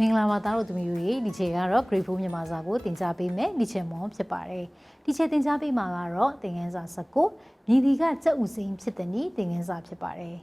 မင်္ဂလာပါသားတို့သမီးတို့ရေဒီချေကတော့ Grade 4မြန်မာစာကိုသင်ကြားပေးမယ်ဒီချေမောဖြစ်ပါတယ်ဒီချေသင်ကြားပေးမှာကတော့သင်ခန်းစာ19မြည်ဒီကစက်ဥစိမ်းဖြစ်တဲ့နည်းသင်ခန်းစာဖြစ်ပါတယ်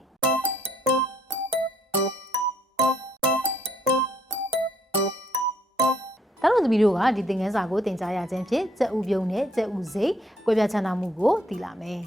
သားတို့သမီးတို့ကဒီသင်ခန်းစာကိုသင်ကြားရခြင်းဖြင့်စက်ဥပြုံးနဲ့စက်ဥစိမ်းကွဲပြားခြားနားမှုကိုသိလာမယ်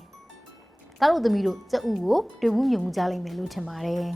သားတို့သမီးတို့စက်ဥကိုတွေ့မှုမြင်မှုကြားလိမ့်မယ်လို့ထင်ပါတယ်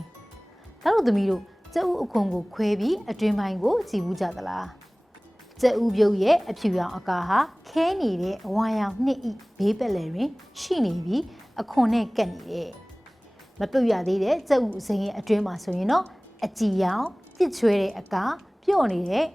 သားတို့သမီးတို့ ကျက်ဥအခွန်ကိုခွဲပြီးအတွင်းပိုင်းကိုကြည်ဘူးကြသလားကျက်ဥပြုတ်ရဲ့အဖြူရောင်အကာဟာခဲနေတဲ့အဝါရောင်နှစ်ဤဘေးပက်လယ်တွင် ရှိနေပြီးအခွန်နဲ့ကပ်နေတဲ့မပြုတ်ရသေးတဲ့ကျက်ဥအစိမ်းရဲ့အတွင်းမှာဆိုရင်တော့အကြည်ရောင်ပြစ်ချွဲတဲ့အကာပြော့နေတဲ့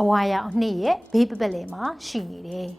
အဝါရောင်နှစ်ရဲ့ဘေးပက်ပက်လယ်မှာရှိနေတယ်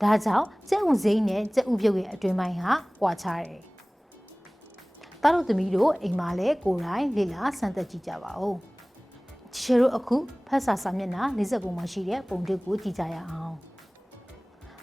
ဒါကြောင့်ကျက်ဥစိမ်းနဲ့ကျက်ဥပြုတ်ရဲ့အတွင်းပိုင်းဟာကွာခြားတယ် တားတို့သမီးတို့အိမ်မှာလဲကိုယ်တိုင်လေ့လာစမ်းသပ်ကြည့်ကြပါဦးချေတို့အခုဖတ်စာစာမျက်နှာ49မှာရှိတဲ့ပုံတစ်ကိုကြည့်ကြရအောင်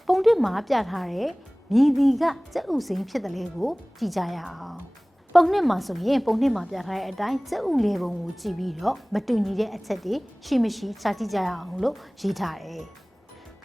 ပုံတစ်မှာပြထားတဲ့မြည်ဒီကစက်ဥစိမ်းဖြစ်တယ်လေကိုကြည့်ကြရအောင်ပုံနှစ်မှာဆိုရင်ပုံနှစ်မှာပြထားတဲ့အတိုင်းစက်ဥလေပုံကိုကြည့်ပြီးတော့မတူညီတဲ့အချက်တွေရှိမရှိရှာကြည့်ကြရအောင်လို့ရေးထားတယ်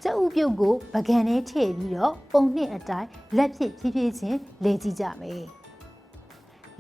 ကျက်ဥပြုတ်ကိုပကံထဲထည့်ပြီးတော့ပုံနှစ်အတိုင်းလက်ဖြစ်ဖြည်းဖြည်းချင်းလဲကြည့်ကြမယ်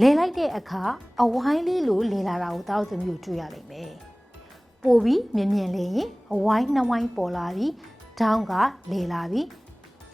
လဲလိုက်တဲ့အခါအဝိုင်းလေးလိုလဲလာတာကိုတောက်သမီးကိုတွေ့ရလိမ့်မယ်။ပို့ပြီးမြင်မြင်လေးရင်အဝိုင်းနှစ်ဝိုင်းပေါ်လာပြီးဒေါင်းကလဲလာပြီး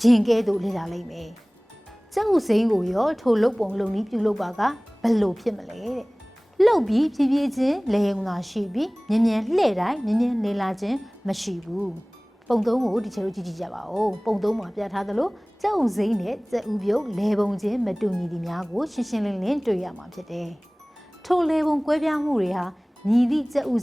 ဂျင်ကဲသို့လဲလာလိမ့်မယ်။ကျုပ်စိမ်းကိုရောထိုလုတ်ပုံလုံနီးပြုလုပ်ပါကဘယ်လိုဖြစ်မလဲတဲ့။လှုပ်ပြီးဖြည်းဖြည်းချင်းလဲုံသာရှိပြီးမြင်မြင်လှဲ့တိုင်းမြင်မြင်နေလာခြင်းမရှိဘူး။ ပုံသုံးကိုဒီချေတို့ကြည့်ကြည့်ကြပါဦးပုံသုံးမှာပြထားသလိုကြက်ဥစိမ်းနဲ့ကြက်ဥပြုတ်လဲပုံချင်းမတူညီသည်များကိုရှင်းရှင်းလင်းလင်းတွေ့ရမှာဖြစ်တယ်။ထိုလဲပုံကွဲပြားမှုတွေဟာညီသည့်ကြက်ဥ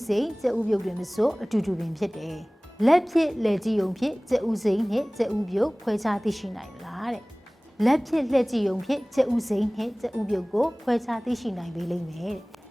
စိမ်းကြက်ဥပြုတ်တွင်မဆိုအတူတူပင်ဖြစ်တယ်။လက်ဖြစ်လက်ကြည့်ုံဖြင့်ကြက်ဥစိမ်းနဲ့ကြက်ဥပြုတ်ခွဲခြားသိရှိနိုင်မလားတဲ့။လက်ဖြစ်လက်ကြည့်ုံဖြင့်ကြက်ဥစိမ်းနဲ့ကြက်ဥပြုတ်ကိုခွဲခြားသိရှိနိုင်ပေလိမ့်မယ်တဲ့။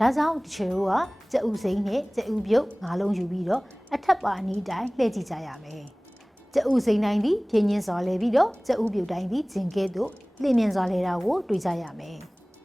ဒါကြောင့်ဒီချေတို့ကကြက်ဥစိမ်းနဲ့ကြက်ဥပြုတ်ငါးလုံးယူပြီးတော့အထက်ပါအနီးတိုင်းလှည့်ကြည့်ကြရမယ်။ကျအုပ်စိန်တိုင်းသည်ပြင်းညင်းစွာလဲပြီးတော့ကျအုပ်ပြုတ်တိုင်းသည်ဂျင်ကဲ့သို့လှည့်မြင်စွာလဲတာကိုတွေ့ကြရမယ်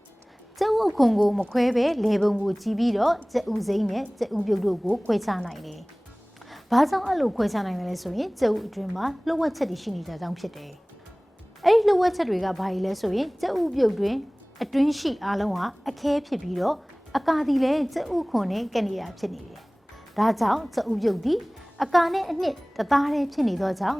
။ကျအုပ်ခုံကိုမခွဲပဲလေပုံကိုကြီးပြီးတော့ကျအုပ်စိန်နဲ့ကျအုပ်ပြုတ်တို့ကိုခွဲခြားနိုင်တယ်။ဘာကြောင့်အဲ့လိုခွဲခြားနိုင်တယ်လဲဆိုရင်ကျအုပ်အတွင်းမှာလှုပ်ဝက်ချက်တွေရှိနေကြကြောင်းဖြစ်တယ်။အဲ့ဒီလှုပ်ဝက်ချက်တွေကဘာကြီးလဲဆိုရင်ကျအုပ်ပြုတ်တွင်အတွင်းရှိအားလုံးဟာအခဲဖြစ်ပြီးတော့ အကာဒီလည်းကျအုပ်ခွန်နဲ့ကနေတာဖြစ်နေတယ်။ဒါကြောင့်ကျအုပ်ပြုတ်သည်အကာနဲ့အနှစ်တသားတည်းဖြစ်နေသောကြောင့်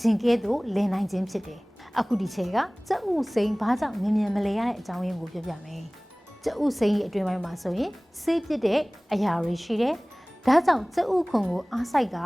ဂျင်ကဲသို့လင်နိုင်ခြင်းဖြစ်တယ်။အခုဒီချက်ကစက်ဥစိန်ဘာကြောင့်မြင်မြင်မလဲရတဲ့အကြောင်းရင်းကိုပြောပြမယ်။စက်ဥစိန်ရဲ့အတွင်းပိုင်းမှာဆိုရင်ဆေးပြစ်တဲ့အရာတွေရှိတယ်။ဒါကြောင့်စက်ဥခွန်ကိုအားဆိုင်က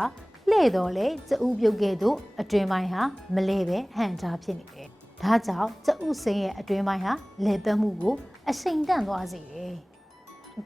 လှဲ့တော့လေစက်ဥပြုတ်ကဲ့သို့အတွင်းပိုင်းဟာမလဲပဲဟန်ထားဖြစ်နေတယ်။ဒါကြောင့်စက်ဥစိန်ရဲ့အတွင်းပိုင်းဟာလဲပတ်မှုကိုအစိန်တန့်သွားစေတယ်။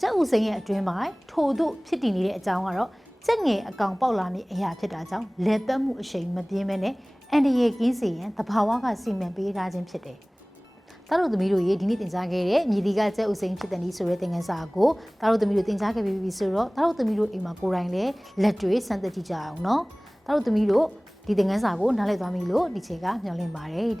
စက်ဥစိန်ရဲ့အတွင်းပိုင်းထို့သို့ဖြစ်တည်နေတဲ့အကြောင်းကတော့စက်ငယ်အကောင်ပေါက်လာမည့်အရာဖြစ်တာကြောင့်လက်သက်မှုအရှိန်မပြင်းမဲနဲ့အန်ဒီယေကင်းစီရင်တဘာဝကစီမံပေးထားခြင်းဖြစ်တယ်။တားတို့သမီးတို့ရေဒီနေ့သင်ကြားခဲ့တဲ့မြေဒီကကျက်ဥစိန်ဖြစ်တဲ့နည်းဆိုတဲ့သင်ခန်းစာကိုတားတို့သမီးတို့သင်ကြားခဲ့ပြီးပြီဆိုတော့တားတို့သမီးတို့အိမ်မှာကိုယ်တိုင်လည်းလက်တွေ့စမ်းသပ်ကြည့်ကြအောင်နော်။တားတို့သမီးတို့ဒီသင်ခန်းစာကိုနားလည်သွားပြီလို့ဒီချေကမျှော်လင့်ပါတယ်။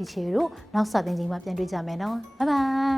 ဒီချေတို့နောက်စာသင်ချိန်မှာပြန်တွေ့ကြမယ်နော်။ဘိုင်ဘိုင်